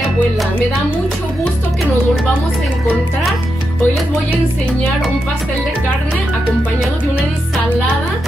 abuela. Me da mucho gusto que nos volvamos a encontrar. Hoy les voy a enseñar un pastel de carne acompañado de una ensalada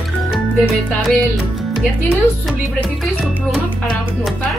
de betabel. ¿Ya tienen su libretito y su pluma para anotar?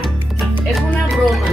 Es una broma.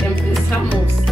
Empezamos.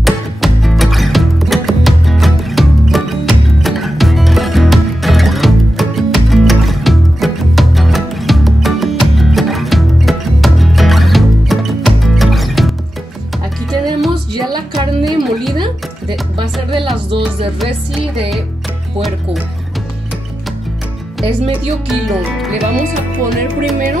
Es medio kilo. Le vamos a poner primero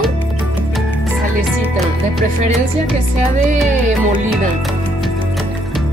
salecita, de preferencia que sea de molida,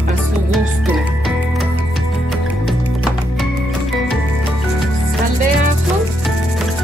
a su gusto. Sal de ajo,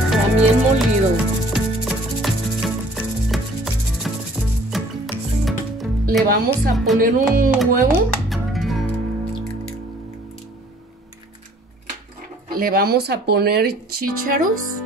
también molido. le vamos a poner un huevo. Le vamos a poner chícharos.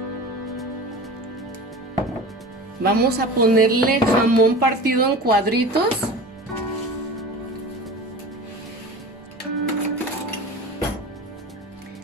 Vamos a ponerle jamón partido en cuadritos.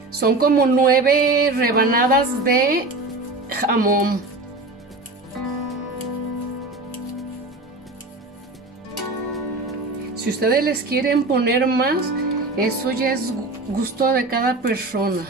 Son como nueve rebanadas de jamón. Si ustedes les quieren poner más, eso ya es gusto de cada persona.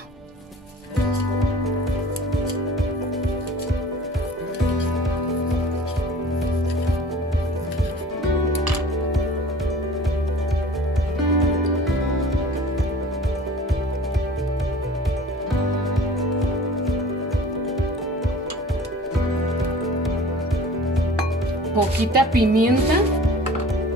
Poquita pimienta.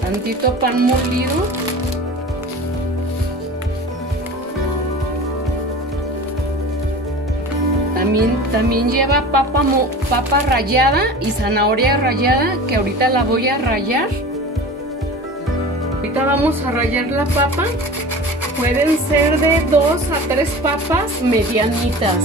tantito pan molido. También, también lleva papa, papa rallada y zanahoria rallada que ahorita la voy a rallar. Ahorita vamos a rallar la papa. Pueden ser de dos a tres papas medianitas.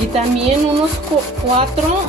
Y también unos cu- cuatro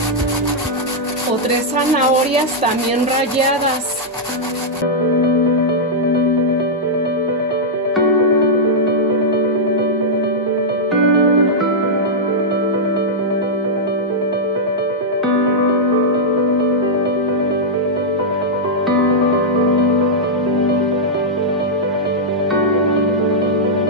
o tres zanahorias también ralladas.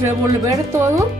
Revolver todo.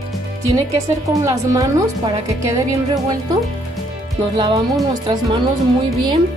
Tiene que ser con las manos para que quede bien revuelto. Nos lavamos nuestras manos muy bien.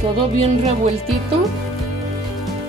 Todo bien revueltito.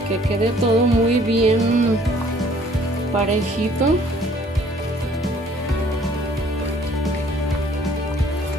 Que quede todo muy bien parejito.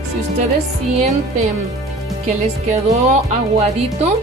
Si ustedes sienten que les quedó aguadito,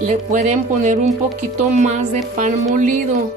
le pueden poner un poquito más de pan molido.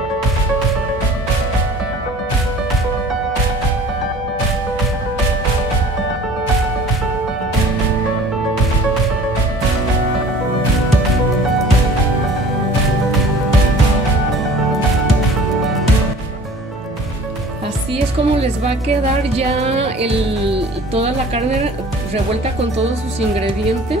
Va a quedar ya el, toda la carne revuelta con todos sus ingredientes.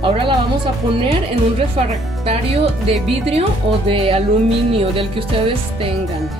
Ahora la vamos a poner en un refractario de vidrio o de aluminio, del que ustedes tengan.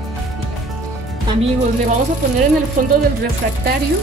Amigos, le vamos a poner en el fondo del refractario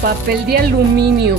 papel de aluminio.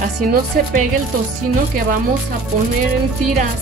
Así no se pega el tocino que vamos a poner en tiras.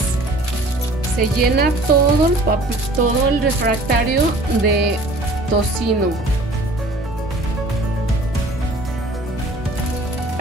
Se llena todo el, todo el refractario de tocino.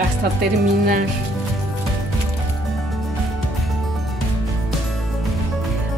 Hasta terminar.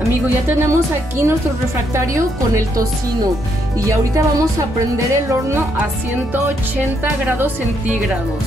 Amigo, ya tenemos aquí nuestro refractario con el tocino y ahorita vamos a prender el horno a 180 grados centígrados.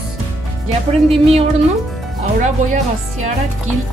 Ya prendí mi horno, ahora voy a vaciar aquí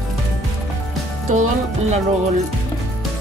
toda la,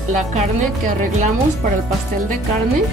la carne que arreglamos para el pastel de carne.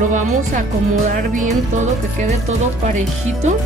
Lo vamos a acomodar bien todo, que quede todo parejito.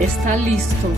Está listo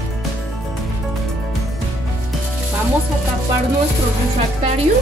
vamos a tapar nuestro refractario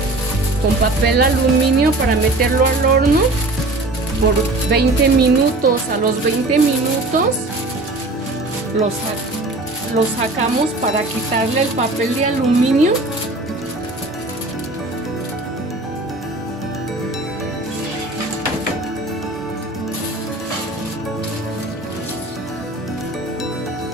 con papel aluminio para meterlo al horno por 20 minutos. A los 20 minutos lo, lo sacamos para quitarle el papel de aluminio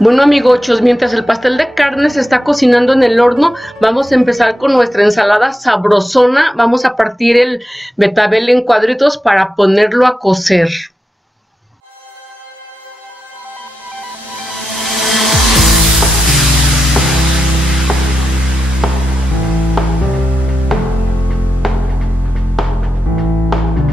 Bueno amigochos, mientras el pastel de carne se está cocinando en el horno, vamos a empezar con nuestra ensalada sabrosona. Vamos a partir el betabel en cuadritos para ponerlo a cocer.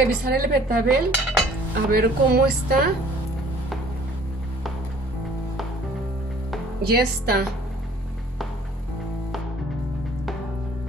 Revisar el betabel, a ver cómo está. Ya está.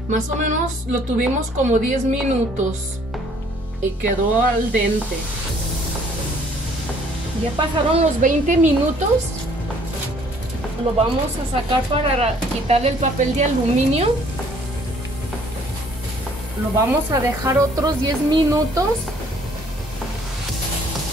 Más o menos lo tuvimos como 10 minutos y quedó al dente. Ya pasaron los 20 minutos. Lo vamos a sacar para quitar el papel de aluminio lo vamos a dejar otros 10 minutos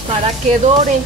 para que dore.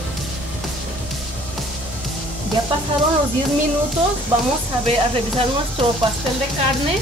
Ya pasaron los 10 minutos, vamos a, ver, a revisar nuestro pastel de carne.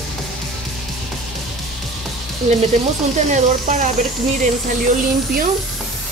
Le metemos un tenedor para ver, miren, salió limpio.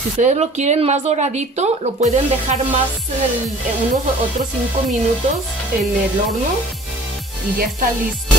Si ustedes lo quieren más doradito, lo pueden dejar más en unos otros 5 minutos en el horno y ya está listo.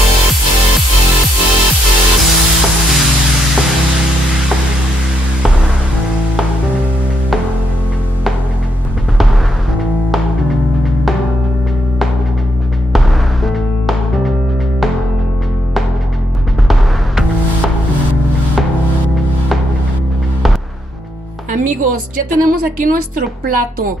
Amigos, ya tenemos aquí nuestro plato.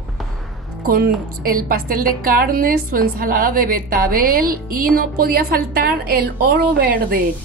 con el pastel de carne, su ensalada de betabel y no podía faltar el oro verde.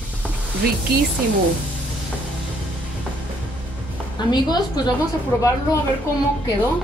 Riquísimo. Amigos, pues vamos a probarlo a ver cómo quedó.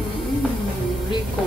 Mm, rico.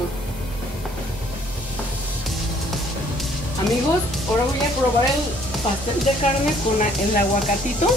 Amigos, ahora voy a probar el pastel de carne con el aguacatito.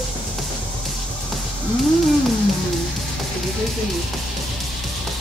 Mmm.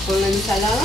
Con la ensalada.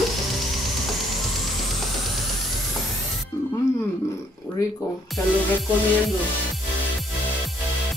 Mmm, rico, se lo recomiendo.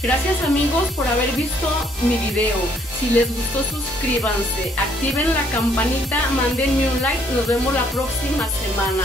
Gracias amigos por haber visto mi video. Si les gustó suscríbanse, activen la campanita, mándenme un like. Nos vemos la próxima semana.